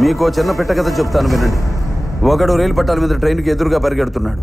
మీకు చిన్న పిట్ట కథ చెప్తాను వినండి. ఒకడు రైలు పట్టాల మీద ట్రైన్కి ఎదురుగా పరిగెడుతున్నాడు.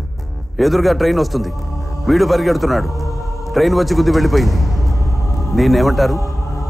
ఎదురుగా ట్రైన్ వస్తుంది. వీడు పరిగెడుతున్నాడు. ట్రైన్ వచ్చి గుద్ది వెళ్ళిపోయింది. దీన్ని ఏమంటారు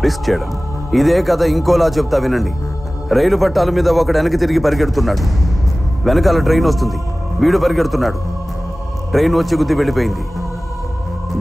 రిస్క్ చేయడం. ఇదే కథ ఇంకోలా చెప్తా వినండి. రైలు పట్టాల మీద ఒకడు వెనక్కి తిరిగి పరిగెడుతున్నాడు. వెనకాల ట్రైన్ వస్తుంది. వీడు పరిగెడుతున్నాడు. ట్రైన్ వచ్చి గుద్ది వెళ్ళిపోయింది.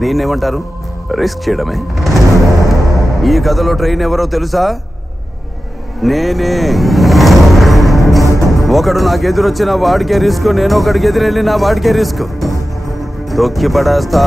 దీన్ని ఏమంటారు రిస్క్ చేయడమే. ఈ కథలో ట్రైన్ ఎవరో తెలుసా? నేనే. ఒకడు నాకు ఎదురొచ్చిన వాడికే రిస్క్ నేను ఒకడికి ఎదురెళ్ళిన వాడికే రిస్క్. తొక్కి పడేస్తా.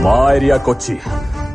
మా ఏరియాకి వచ్చి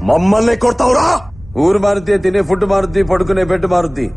మమ్మల్ని కొడతావురా? ఊరు మారుద్ది తినే ఫుడ్ మారుద్ది పడుకునే బెడ్ మారుద్ది.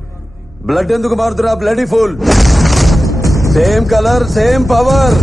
బ్లడ్ ఎందుకు మారుతురా bloody full? Same colour same power.